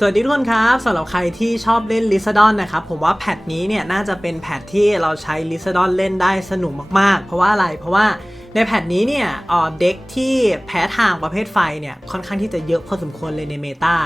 สวัสดีทุกคนครับสำหรับใครที่ชอบเล่นลิซ a ดอนนะครับผมว่าแพทนี้เนี่ยน่าจะเป็นแพทที่เราใช้ลิซ a ดอนเล่นได้สนุกมากๆ เพราะว่าอะไรเพราะว่าในแพทนี้เนี่ยเอ่อเด็กที่แพ้ทางประเภทไฟเนี่ยค่อนข้างที่จะเยอะพอสมควรเลยในเมตา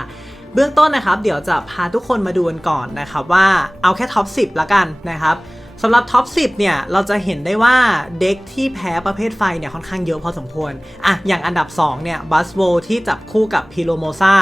เบื้องต้นนะครับ เดี๋ยวจะพาทุกคนมาดูกันก่อนนะครับว่าเอาแค่ท็อป 10 ละกันนะครับสำหรับท็อป 10 เนี่ย เราจะเห็นได้ว่าเด็กที่แพ้ประเภทไฟเนี่ยค่อนข้างเยอะพอสมควรอะอย่างอันดับ 2 เนี่ยบัสโวที่จับคู่กับพิโลโมซา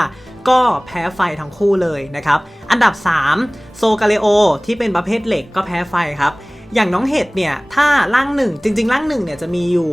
ก็แพ้ไฟทั้งคู่เลยนะครับ อันดับ 3 โซกาเลโอที่เป็นประเภทเหล็กก็แพ้ไฟครับ อย่างน้องเห็ดเนี่ยถ้าร่างหนึ่งจริงๆร่างหนึ่งเนี่ยจะมีอยู่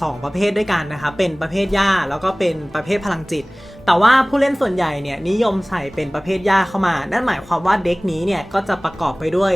สองประเภทด้วยกันนะครับเป็นประเภทหญ้าแล้วก็เป็นประเภทพลังจิต แต่ว่าผู้เล่นส่วนใหญ่เนี่ยนิยมใส่เป็นประเภทหญ้าเข้ามา นั่นหมายความว่าเด็กนี้เนี่ยก็จะประกอบไปด้วย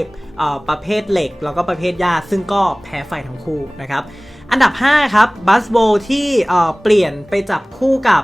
ประเภทเหล็ก แล้วก็ประเภทหญ้าซึ่งก็แพ้ไฟทั้งคู่นะครับอันดับ 5 ครับบัสโบที่เปลี่ยนไปจับคู่กับ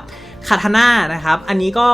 คาทาน่านะครับ อันนี้ก็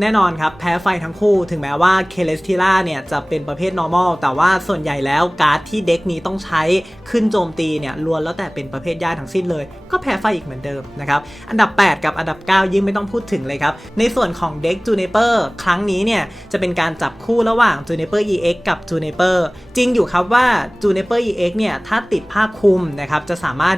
แน่นอนครับ แพ้ไฟทั้งคู่ ถึงแม้ว่าเคเลสทิล่าเนี่ย จะเป็นประเภท normal แต่ว่าส่วนใหญ่แล้วการ์ดที่เด็กนี้ต้องใช้ขึ้นโจมตีเนี่ยล้วนแล้วแต่เป็นประเภทย่าทั้งสิ้นเลย ก็แพ้ไฟอีกเหมือนเดิมนะครับ อันดับ 8 กับอันดับ 9 ยิ่งไม่ต้องพูดถึงเลยครับ ในส่วนของเด็กจูเนเปอร์ครั้งนี้เนี่ย จะเป็นการจับคู่ระหว่างจูเนเปอร์ EX กับจูเนเปอร์จริงอยู่ครับว่าจูเนเปอร์ EX เนี่ยถ้าติดผ้าคลุมนะครับจะสามารถ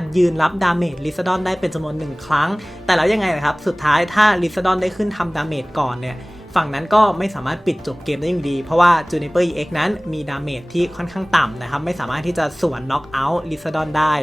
ยืนรับดาเมจลิซดอนได้เป็นจำนวนหนึ่งครั้ง แต่แล้วยังไงนะครับสุดท้ายถ้า้าลิซดอนได้ขึ้นทำดาเมจก่อนเนี่ยฝั่งนั้นก็ไม่สามารถปิดจบเกมได้อยู่ดี เพราะว่า Juniper EX นั้นมีดาเมจที่ค่อนข้างต่ำนะครับ ไม่สามารถที่จะสวนน็อกเอาท์ลิซดอนได้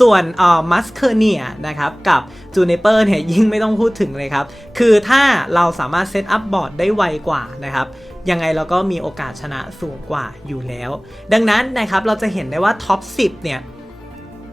ส่วนเอ่อมัสเคเนียนะครับ กับ Juniper เนี่ยยิ่งไม่ต้องพูดถึงเลยครับ คือถ้าเราสามารถเซตอัพบอร์ดได้ไวกว่านะครับยังไงเราก็มีโอกาสชนะสูงกว่าอยู่แล้ว ดังนั้นนะครับเราจะเห็นได้ว่าท็อป 10 เนี่ย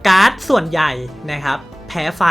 การ์ดส่วนใหญ่นะครับแพ้ไฟ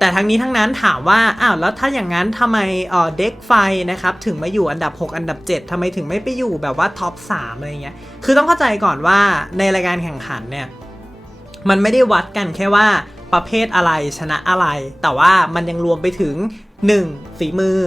แต่ทั้งนี้ทั้งนั้นถามว่าอ้าวแล้วถ้าอย่างนั้นทำไมเด็กไฟนะครับถึงมาอยู่อันดับ 6 อันดับ 7ทำไมถึงไม่ไปอยู่แบบว่าท็อป3อะไรเงี้ยคือต้องเข้าใจก่อนว่าในรายการแข่งขันเนี่ยมันไม่ได้วัดกันแค่ว่าประเภทอะไรชนะอะไร แต่ว่ามันยังรวมไปถึง 1. ฝีมือ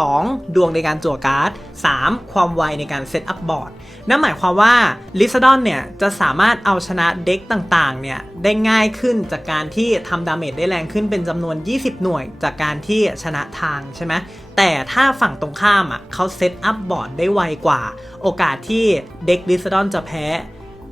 2. ดวงในการจั่วการ์ด 3. ความไวในการเซตอัพบอร์ด นั่นหมายความว่าลิซ a ดอนเนี่ยจะสามารถเอาชนะเด็กต่างๆเนี่ยได้ง่ายขึ้นจากการที่ทำดาเมจได้แรงขึ้นเป็นจำนวน 20 หน่วยจากการที่ชนะทางใช่ไหมแต่ถ้าฝั่งตรงข้ามอะเขาเซตอัพบอร์ดได้ไวกว่า โอกาสที่เด็กลิซ a ดอนจะแพ้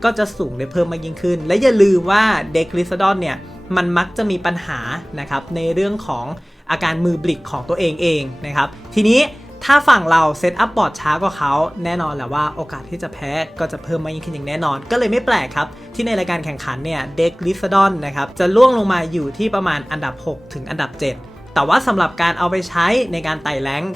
ก็จะสูงได้เพิ่มมากยิ่งขึ้น และอย่าลืมว่าเด็กลิซ a ดอนเนี่ยมันมักจะมีปัญหานะครับในเรื่องของ อาการมือบลิกของตัวเองเองนะครับทีนี้ถ้าฝั่งเราเซตอัพบอร์ดช้ากว่าเขาแน่นอนแหละว่าโอกาสที่จะแพ้ก็จะเพิ่มมากยิ่งขึ้นอย่างแน่นอน ก็เลยไม่แปลกครับ ที่ในรายการแข่งขันเนี่ยเด็กลิซดอนนะครับจะล่วงลงมาอยู่ที่ประมาณอันดับ 6 ถึงอันดับ 7 แต่ว่าสำหรับการเอาไปใช้ในการไต่แรง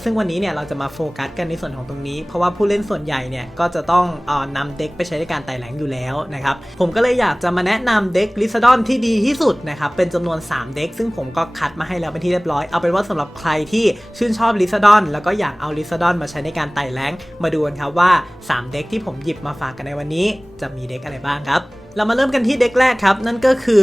ซึ่งวันนี้เนี่ยเราจะมาโฟกัสกันในส่วนของตรงนี้ เพราะว่าผู้เล่นส่วนใหญ่เนี่ยก็จะต้องเออนำเด็กไปใช้ในการไต่แรงอยู่แล้วนะครับ ผมก็เลยอยากจะมาแนะนำเด็กลิซดอนที่ดีที่สุดนะครับเป็นจำนวน 3 เด็ก ซึ่งผมก็คัดมาให้แล้วเป็นที่เรียบร้อย เอาเป็นว่าสำหรับใครที่ชื่นชอบลิซดอนแล้วก็อยากเอาลิซดอนมาใช้ในการไต่แรงมาดูกันครับว่า 3 เด็กที่ผมหยิบมาฝากกันในวันนี้ จะมีเด็กอะไรบ้างครับ เรามาเริ่มกันที่เด็กแรกครับ นั่นก็คือ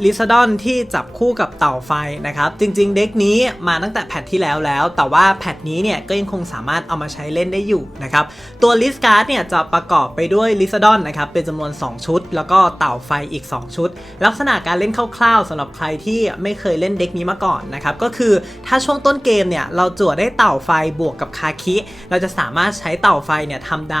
ลิซ a ดอนที่จับคู่กับเต่าไฟนะครับ จริงๆ เด็กนี้มาตั้งแต่แพทที่แล้วแล้ว แต่ว่าแพทนี้เนี่ยก็ยังคงสามารถเอามาใช้เล่นได้อยู่นะครับ ตัวลิสการ์ดเนี่ยจะประกอบไปด้วยลิซ a ดอนนะครับ เป็นจำนวน 2 ชุด แล้วก็เต่าไฟอีก 2 ชุด ลักษณะการเล่นคร่าวๆสำหรับใครที่ไม่เคยเล่นเด็กนี้มาก่อนนะครับ ก็คือถ้าช่วงต้นเกมเนี่ยเราจั่วได้เต่าไฟบวกกับคาคิ เราจะสามารถใช้เต่าไฟเนี่ยทำดา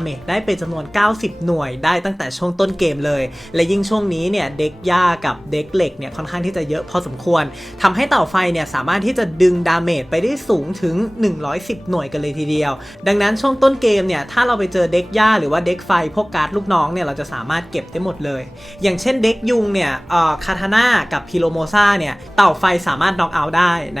เมจได้เป็นจำนวน 90 หน่วยได้ตั้งแต่ช่วงต้นเกมเลย และยิ่งช่วงนี้เนี่ยเด็กหญ้ากับเด็กเหล็กเนี่ยค่อนข้างที่จะเยอะพอสมควรทำให้เต่าไฟเนี่ยสามารถที่จะดึงดาเมจไปได้สูงถึง 110 หน่วยกันเลยทีเดียว ดังนั้นช่วงต้นเกมเนี่ยถ้าเราไปเจอเด็กหญ้าหรือว่าเด็กไฟพวกการ์ดลูกน้องเนี่ยเราจะสามารถเก็บได้หมดเลย อย่างเช่นเด็กยุงเนี่ยเอ่อคาทาน่ากับพิโลโมซาเนี่ยเต่าไฟสามารถน็อกเอาท์ได้น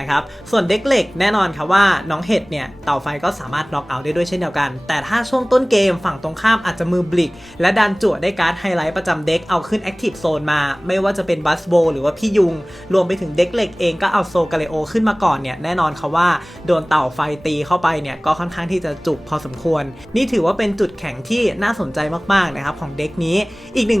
ะครับส่วนเด็กเหล็กแน่นอนครับว่าน้องเห็ดเนี่ยเต่าไฟก็สามารถน็อกเอาท์ได้ด้วยเช่นเดียวกัน แต่ถ้าช่วงต้นเกมฝั่งตรงข้ามอาจจะมือบลิก และดันจั่วได้การ์ดไฮไลท์ประจำเด็กเอาขึ้นแอคทีฟโซนมา ไม่ว่าจะเป็นบัสโบหรือว่าพี่ยุง รวมไปถึงเด็กเหล็กเองก็เอาโซกาเลโอขึ้นมาก่อนเนี่ย แน่นอนครับว่าโดนเต่าไฟตีเข้าไปเนี่ย ก็ค่อนข้างที่จะจุกพอสมควร นี่ถือว่าเป็นจุดแข็งที่น่าสนใจมากๆนะครับของเด็กนี้อีกหนึ่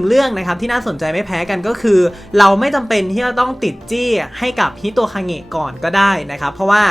งเรื่องนะครับที่น่าสนใจไม่แพ้กันก็คือ เราไม่จำเป็นที่จะต้องติดจี้ให้กับฮิโตคาเงะก่อนก็ได้นะครับเพราะว่า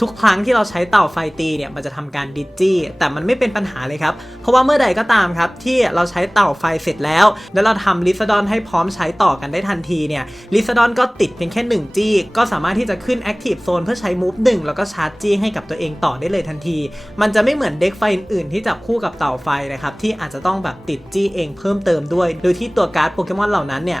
ทุกครั้งที่เราใช้เต่าไฟตีเนี่ยมันจะทำการดิจี้ แต่มันไม่เป็นปัญหาเลยครับ เพราะว่าเมื่อใดก็ตามครับ ที่เราใช้เต่าไฟเสร็จแล้ว แล้วเราทำลิซดอนให้พร้อมใช้ต่อกันได้ทันทีเนี่ยลิซดอนก็ติดเพียงแค่ 1 จี้ ก็สามารถที่จะขึ้น Active Zone เพื่อใช้มูฟ1แล้วก็ชาร์จจี้ให้กับตัวเองต่อได้เลยทันที มันจะไม่เหมือนเด็กไฟอื่นๆที่จับคู่กับเต่าไฟนะครับที่อาจจะต้องแบบติดจี้เองเพิ่มเติมด้วย โดยที่ตัวการ์ดโปเกมอนเหล่านั้นเนี่ย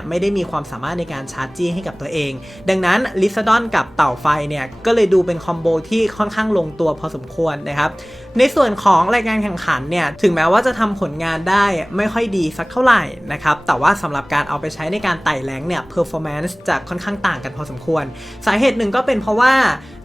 ไม่ได้มีความสามารถในการชาร์จจี้ให้กับตัวเอง ดังนั้นลิซดอนกับเต่าไฟเนี่ยก็เลยดูเป็นคอมโบที่ค่อนข้างลงตัวพอสมควรนะครับ ในส่วนของรายการแข่งขันเนี่ยถึงแม้ว่าจะทำผลงานได้ไม่ค่อยดีสักเท่าไหร่นะครับแต่ว่าสำหรับการเอาไปใช้ในการไต่แรงเนี่ยเพอร์ฟอร์แมนซ์จะค่อนข้างต่างกันพอสมควร สาเหตุหนึ่งก็เป็นเพราะว่า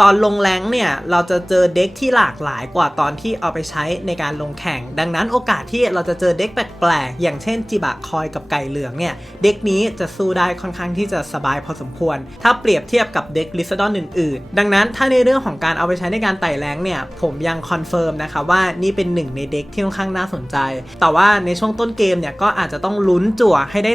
ตอนลงแรงเนี่ยเราจะเจอเด็กที่หลากหลายกว่าตอนที่เอาไปใช้ในการลงแข่ง ดังนั้นโอกาสที่เราจะเจอเด็กแปลกๆ อย่างเช่นจิบะคอยกับไก่เหลืองเนี่ยเด็กนี้จะสู้ได้ค่อนข้างที่จะสบายพอสมควร ถ้าเปรียบเทียบกับเด็กลิซดอนอื่นๆ ดังนั้นถ้าในเรื่องของการเอาไปใช้ในการไต่แรงเนี่ยผมยังคอนเฟิร์มนะคะว่านี่เป็นหนึ่งในเด็กที่ค่อนข้างน่าสนใจ แต่ว่าในช่วงต้นเกมเนี่ยก็อาจจะต้องลุ้นจั่วให้ได้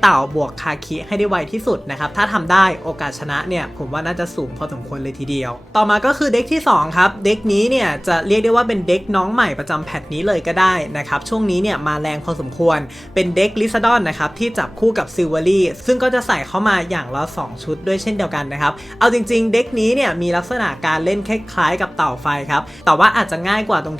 เต่าบวกคาคิให้ได้ไวที่สุดนะครับถ้าทำได้โอกาสชนะเนี่ยผมว่าน่าจะสูงพอสมควรเลยทีเดียวต่่อมาก็คือเด็กที่ 2 ครับ เด็กนี้เนี่ยจะเรียกได้ว่าเป็นเด็กน้องใหม่ประจำแพทนี้เลยก็ได้นะครับ ช่วงนี้เนี่ยมาแรงพอสมควร เป็นเด็กลิซาดอนนะครับที่จับคู่กับซิลเวอรี่ ซึ่งก็จะใส่เข้ามาอย่างละ 2 ชุดด้วยเช่นเดียวกันนะครับ เอาจริง ๆ เด็กนี้เนี่ยมีลักษณะการเล่นคล้ายๆกับเต่าไฟครับ แต่ว่าอาจจะง่ายกว่าตรง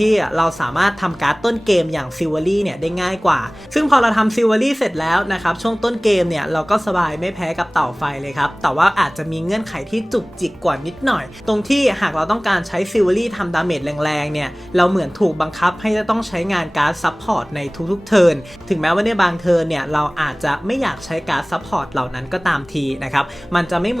ที่เราสามารถทำการ์ดต้นเกมอย่างซิลเวอรี่เนี่ยได้ง่ายกว่า ซึ่งพอเราทำซิลเวอรี่เสร็จแล้วนะครับช่วงต้นเกมเนี่ยเราก็สบายไม่แพ้กับเต่าไฟเลยครับ แต่ว่าอาจจะมีเงื่อนไขที่จุกจิกกว่านิดหน่อย ตรงที่หากเราต้องการใช้ซิลเวอรี่ทำดาเมจแรงๆเนี่ย เราเหมือนถูกบังคับให้จะต้องใช้งานการ์ดซับพอร์ตในทุกๆเทิร์น ถึงแม้ว่าในบางเทิร์นเนี่ย เราอาจจะไม่อยากใช้การ์ดซับพอร์ตเหล่านั้นก็ตามทีนะครับ มันจะไม่เห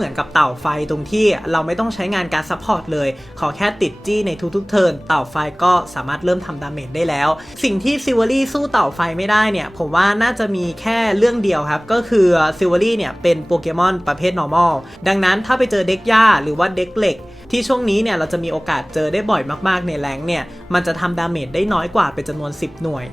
มือนกับเต่าไฟตรงที่เราไม่ต้องใช้งานการ์ดซับพอร์ตเลย ขอแค่ติดจี้ในทุกๆเทิร์น เต่าไฟก็สามารถเริ่มทำดาเมจได้แล้ว สิ่งที่ซิลเวอรี่สู้เต่าไฟไม่ได้เนี่ย ผมว่าน่าจะมีแค่เรื่องเดียวครับ ก็คือซิลเวอรี่เนี่ยเป็นโปเกมอนประเภท normal ดังนั้นถ้าไปเจอเด็กหญ้าหรือว่าเด็กเหล็ก ที่ช่วงนี้เนี่ยเราจะมีโอกาสเจอได้บ่อยมากๆในแรงเนี่ยมันจะทำดาเมจได้น้อยกว่าเป็นจำนวน 10 หน่วย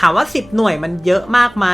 ถามว่า 10 หน่วยมันเยอะมากไหม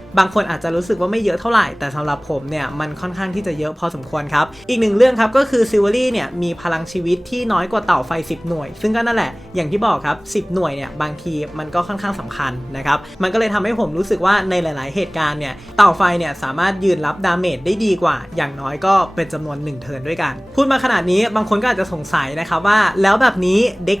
บางคนอาจจะรู้สึกว่าไม่เยอะเท่าไหร่ แต่สำหรับผมเนี่ยมันค่อนข้างที่จะเยอะพอสมควรครับ อีกหนึ่งเรื่องครับก็คือซิลเวอรี่เนี่ยมีพลังชีวิตที่น้อยกว่าเต่าไฟ 10 หน่วย ซึ่งก็นั่นแหละอย่างที่บอกครับ 10 หน่วยเนี่ยบางทีมันก็ค่อนข้างสำคัญนะครับมันก็เลยทำให้ผมรู้สึกว่าในหลาย ๆ เหตุการณ์เนี่ยเต่าไฟเนี่ยสามารถยืนรับดาเมจได้ดีกว่า อย่างน้อยก็เป็นจำนวน 1 เทิร์นด้วยกัน พูดมาขนาดนี้บางคนก็อาจจะสงสัยนะครับว่า แล้วแบบนี้เด็ก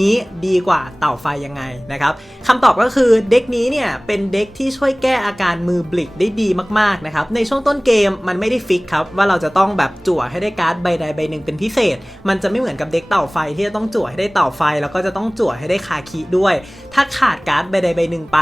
นี้ดีกว่าเต่าไฟยังไงนะครับคำตอบก็คือเด็กนี้เนี่ยเป็นเด็กที่ช่วยแก้อาการมือบลิกได้ดีมากๆนะครับ ในช่วงต้นเกมมันไม่ได้ฟิกครับ ว่าเราจะต้องแบบจั่วให้ได้การ์ดใบใดใบหนึ่งเป็นพิเศษ มันจะไม่เหมือนกับเด็กเต่าไฟที่จะต้องจั่วให้ได้เต่าไฟ แล้วก็จะต้องจั่วให้ได้คาคิด้วย ถ้าขาดการ์ดใบใดใบหนึ่งไป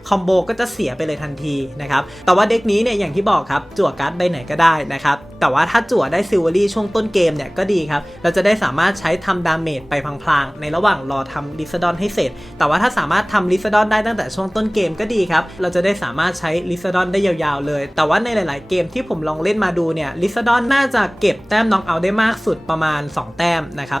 คอมโบก็จะเสียไปเลยทันทีนะครับแต่ว่าเด็กนี้เนี่ยอย่างที่บอกครับจั่วการ์ดใบไหนก็ได้นะครับแต่ว่าถ้าจั่วได้ซิลเวอรี่ช่วงต้นเกมเนี่ยก็ดีครับ เราจะได้สามารถใช้ทำดาเมจไปพลางๆ ในระหว่างรอทำลิซดอนให้เสร็จ แต่ว่าถ้าสามารถทำลิซดอนได้ตั้งแต่ช่วงต้นเกมก็ดีครับ เราจะได้สามารถใช้ลิซดอนได้ยาวๆเลย แต่ว่าในหลายๆเกมที่ผมลองเล่นมาดูเนี่ยลิซดอนน่าจะเก็บแต้มน็อกเอาได้มากสุดประมาณ 2 แต้มนะครับ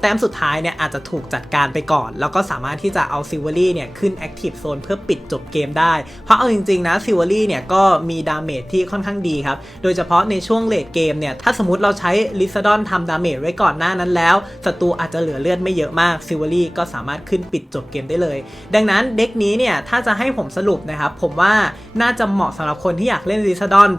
แต้มสุดท้ายเนี่ยอาจจะถูกจัดการไปก่อน แล้วก็สามารถที่จะเอาซิลเวอรี่เนี่ยขึ้นแอคทีฟโซนเพื่อปิดจบเกมได้ เพราะเอาจริงๆนะซิลเวอรี่เนี่ยก็มีดาเมจที่ค่อนข้างดีครับ โดยเฉพาะในช่วงเลดเกมเนี่ย ถ้าสมมติเราใช้ลิซดอนทำดาเมจไว้ก่อนหน้านั้นแล้วศัตรูอาจจะเหลือเลือดไม่เยอะมากซิเวอรี่ก็สามารถขึ้นปิดจบเกมได้เลย ดังนั้นเด็กนี้เนี่ย ถ้าจะให้ผมสรุปนะครับ ผมว่าน่าจะเหมาะสำหรับคนที่อยากเล่นลิซดอน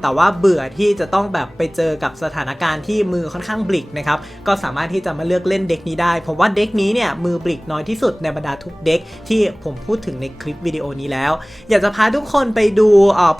แต่ว่าเบื่อที่จะต้องแบบไปเจอกับสถานการณ์ที่มือค่อนข้างบลิกนะครับก็สามารถที่จะมาเลือกเล่นเด็กนี้ได้ผมว่าเด็กนี้เนี่ยมือบลิกน้อยที่สุดในบรรดาทุกเด็กที่ผมพูดถึงในคลิปวิดีโอนี้แล้ว อยากจะพาทุกคนไปดู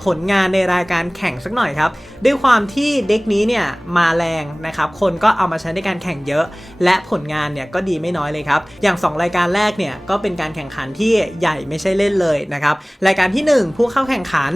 ผลงานในรายการแข่งสักหน่อยครับ ด้วยความที่เด็กนี้เนี่ยมาแรงนะครับ คนก็เอามาใช้ในการแข่งเยอะ และผลงานเนี่ยก็ดีไม่น้อยเลยครับ อย่าง 2 รายการแรกเนี่ยก็เป็นการแข่งขันที่ใหญ่ไม่ใช่เล่นเลยนะครับ รายการที่ 1 ผู้เข้าแข่งขัน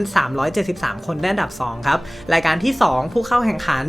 373 คนได้อันดับ 2 ครับ รายการที่ 2 ผู้เข้าแข่งขัน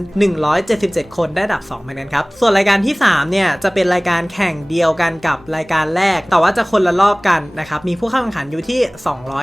177 คนได้อันดับ2เหมือนกันครับ ส่วนรายการที่3เนี่ยจะเป็นรายการแข่งเดียวกันกับรายการแรก แต่ว่าจะคนละรอบกันนะครับ มีผู้เข้าแข่งขันอยู่ที่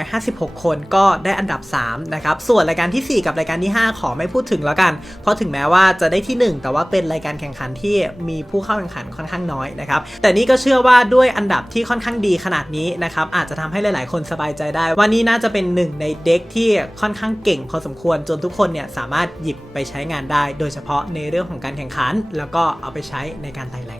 256 คนก็ได้อันดับ3นะครับ ส่วนรายการทีสี่4 กับรายการที่ 5 ขอไม่พูดถึงแล้วกัน เพราะถึงแม้ว่าว่าจะได้ที่ 1 แต่ว่าเป็นรายการแข่งขันที่มีผู้เข้าแข่งขันค่อนข้างน้อยนะครับ แต่นี่ก็เชื่อว่าด้วยอันดับที่ค่อนข้างดีขนาดนี้นะครับอาจจะทำให้หลาย ๆ คนสบายใจได้ ว่านี่น่าจะเป็นหนึ่งในเด็กที่ค่อนข้างเก่งพอสมควรจนทุกคนเนี่ยสามารถหยิบไปใช้งานได้ โดยเฉพาะในเรื่องของการแข่งขัน แล้วก็เอาไปใช้ในการไต่แร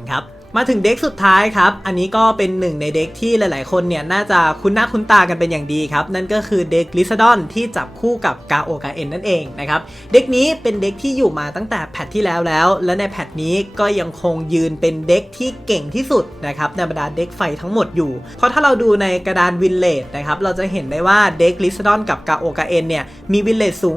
งครับ มาถึงเด็กสุดท้ายครับ อันนี้ก็เป็นหนึ่งในเด็กที่หลาย ๆ คนเนี่ยน่าจะคุ้นหน้าคุ้นตากันเป็นอย่างดีครับ นั่นก็คือเด็กลิซาดอนที่จับคู่กับกาโอกาเอ็นนั่นเองนะครับ เด็กนี้เป็นเด็กที่อยู่มาตั้งแต่แพทที่แล้วแล้ว และในแพทนี้ก็ยังคงยืนเป็นเด็กที่เก่งที่สุดนะครับในบรรดาเด็กไฟทั้งหมดอยู่ เพราะถ้าเราดูในกระดานวินเลดนะครับเราจะเห็นได้ว่าเด็กลิซาดอนกับกาโอกาเอ็นเนี่ยมีวินเลดสูง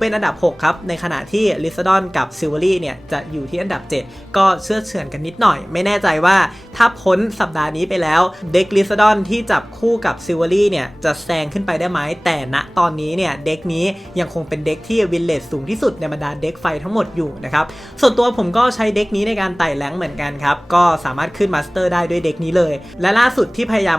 เป็นอันดับ 6 ครับ ในขณะที่ลิซาดอนกับซิลเวอรี่เนี่ยจะอยู่ที่อันดับ 7 ก็เชื่อเฉือนกันนิดหน่อย ไม่แน่ใจว่าถ้าพ้นสัปดาห์นี้ไปแล้วเด็กลิซดอนที่จับคู่กับซิลเวอรี่เนี่ยจะแซงขึ้นไปได้ไหมแต่ณตอนนี้เนี่ยเด็กนี้ยังคงเป็นเด็กที่วินเลดสูงที่สุดในบรรดาเด็กไฟทั้งหมดอยู่นะครับส่วนตัวผมก็ใช้เด็กนี้ในการไต่แรงเหมือนกันครับก็สามารถขึ้นมาสเตอร์ได้ด้วยเด็กนี้เลย และล่าสุดที่พยายาม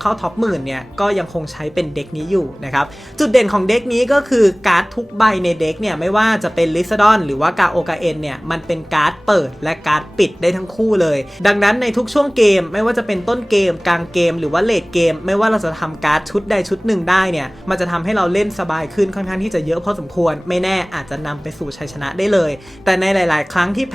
เข้าท็อปหมื่นเนี่ยก็ยังคงใช้เป็นเด็กนี้อยู่นะครับจุดเด่นของเด็กนี้ก็คือการ์ดทุกใบในเด็กเนี่ยไม่ว่าจะเป็นลิซดอนหรือว่ากาโอกาเอ็นเนี่ยมันเป็นการ์ดเปิดและการ์ดปิดได้ทั้งคู่เลย ดังนั้นในทุกช่วงเกม ไม่ว่าจะเป็นต้นเกม กลางเกม หรือว่าเลดเกม ไม่ว่าเราจะทำการ์ดชุดใดชุดหนึ่งได้เนี่ยมันจะทำให้เราเล่นสบายขึ้นค่อนข้างที่จะเยอะพอสมควร ไม่แน่อาจจะนำไปสู่ชัยชนะได้เลย แต่ในหลาย ๆ ครั้งที่แ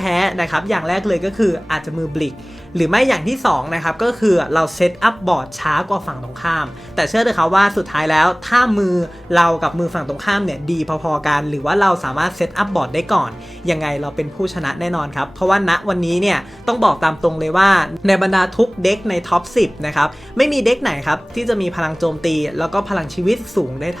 พ้นะครับอย่างแรกเลยก็คืออาจจะมือบลิก หรือไม่อย่างที่2นะครับก็คือเราเซตอัพบอร์ดช้ากว่าฝั่งตรงข้าม แต่เชื่อเลยครับว่าสุดท้ายแล้วถ้ามือเรากับมือฝั่งตรงข้ามเนี่ยดีพอๆกัน หรือว่าเราสามารถเซตอัพบอร์ดได้ก่อน ยังไงเราเป็นผู้ชนะแน่นอนครับ เพราะว่าณวันนี้เนี่ยต้องบอกตามตรงเลยว่าในบรรดาทุกเด็กในท็อป 10 นะครับ ไม่มีเด็กไหนครับที่จะมีพลังโจมตี แล้วก็พลังชีวิตสูงได้เ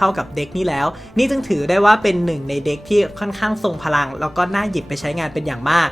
ท่ากับเด็กนี้แล้ว นี่จึงถือได้ว่าเป็นหนึ่งในเด็กที่ค่อนข้างทรงพลัง แล้วก็น่าหยิบไปใช้งานเป็นอย่างมาก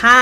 ถ้า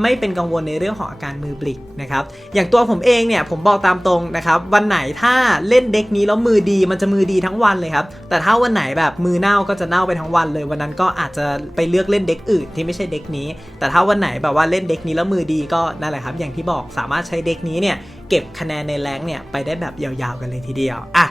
ไม่เป็นกังวลในเรื่องของอาการมือบลิกนะครับอย่างตัวผมเองเนี่ยผมบอกตามตรงนะครับวันไหนถ้าเล่นเด็กนี้แล้วมือดีมันจะมือดีทั้งวันเลยครับแต่ถ้าวันไหนแบบมือเน่าก็จะเน่าไปทั้งวันเลยวันนั้นก็อาจจะไปเลือกเล่นเด็กอื่นที่ไม่ใช่เด็กนี้ แต่ถ้าวันไหนแบบว่าเล่นเด็กนี้แล้วมือดีก็นั่นแหละครับอย่างที่บอกสามารถใช้เด็กนี้เนี่ย เก็บคะแนนในแรงเนี่ยไปได้แบบยาวๆกันเลยทีเดียวอะ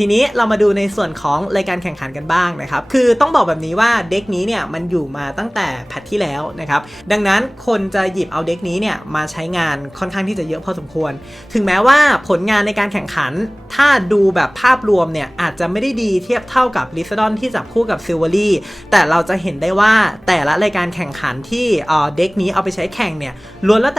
ทีนี้เรามาดูในส่วนของรายการแข่งขันกันบ้างนะครับ คือต้องบอกแบบนี้ว่าเด็กนี้เนี่ยมันอยู่มาตั้งแต่แพทที่แล้วนะครับ ดังนั้นคนจะหยิบเอาเด็กนี้เนี่ยมาใช้งานค่อนข้างที่จะเยอะพอสมควร ถึงแม้ว่าผลงานในการแข่งขัน ถ้าดูแบบภาพรวมเนี่ยอาจจะไม่ได้ดีเทียบเท่ากับลิซดอนที่จับคู่กับซิลเวอรี่ แต่เราจะเห็นได้ว่าแต่ละรายการแข่งขันที่เอ่อเด็กนี้เอาไปใช้แข่งเนี่ยล้วนแล้วแ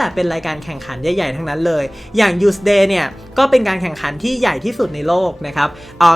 ต่เป็นรายการแข่งขันใหญ่ๆทั้งนั้นเลย อย่าง u s d a y เนี่ยก็เป็นการแข่งขันที่ใหญ่ที่สุดในโลกนะครับ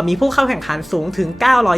มีผู้เข้าแข่งขันสูงถึง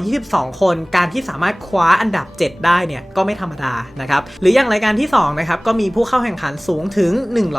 922 คน การที่สามารถคว้าอันดับ 7 ได้เนี่ยก็ไม่ธรรมดานะครับ หรืออย่างรายการที่2นะครับก็มีผู้เข้าแข่งขันสูงถึง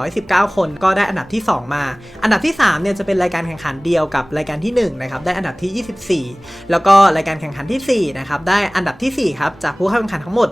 119 คนก็ได้อันดับที่ 2 มา อันดับที่3เนี่ยจะเป็นรายการแข่งขันเดียวกับรายการที่1นะครับได้อันดับที่ 24 แล้วก็รายการแข่งขันที่4นะครับได้อันดับทีสี่4ครับจากผู้เข้าแข่งขันทั้งหมด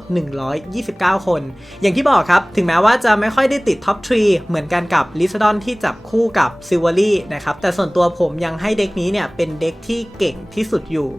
129 คน อย่างที่บอกครับถึงแม้ว่าจะไม่ค่อยได้ติดท็อปทรีเหมือนกันกับลิซาดอนที่จับคู่กับซิวอรี่นะครับแต่ส่วนตัวผมยังให้เด็กนี้เนี่ยเป็นเด็กที่เก่งที่สุดอยู่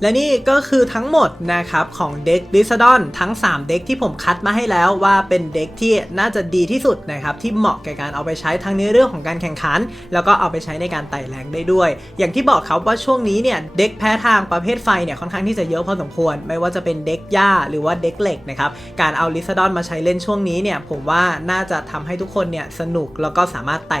และนี่ก็คือทั้งหมดนะครับของเด็กลิซาดอนทั้ง 3 เด็กที่ผมคัดมาให้แล้วว่าเป็นเด็กที่น่าจะดีที่สุดนะครับที่เหมาะแก่การเอาไปใช้ทั้งในเรื่องของการแข่งขัน แล้วก็เอาไปใช้ในการไต่แรงได้ด้วย อย่างที่บอกครับว่าช่วงนี้เนี่ยเด็กแพ้ทางประเภทไฟเนี่ยค่อนข้างที่จะเยอะพอสมควร ไม่ว่าจะเป็นเด็กหญ้าหรือว่าเด็กเหล็กนะครับการเอาลิซดอนมาใช้เล่นช่วงนี้เนี่ยผมว่าน่าจะทำให้ทุกคนเนี่ยสนุกแล้วก็สามารถไต่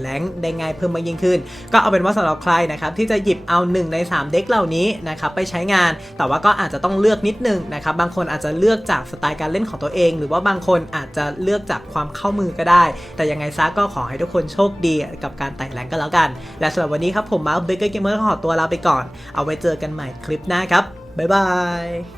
แรงได้ง่ายเพิ่มมากยิ่งขึ้น ก็เอาเป็นว่าสำหรับใครนะครับที่จะหยิบเอา 1 ใน 3 เด็กเหล่านี้นะครับไปใช้งาน แต่ว่าก็อาจจะต้องเลือกนิดนึงนะครับบางคนอาจจะเลือกจากสไตล์การเล่นของตัวเอง หรือว่าบางคนอาจจะเลือกจากความเข้ามือก็ได้ แต่ยังไงซะก็ขอให้ทุกคนโชคดีกับการไต่แรงก็แล้วกัน และสำหรับวันนี้ครับผมมาร์คเบเกอร์เกมเมอร์ขอตัวลาไปก่อน เอาไว้เจอกันใหม่คลิปหน้าครับบ๊ายบาย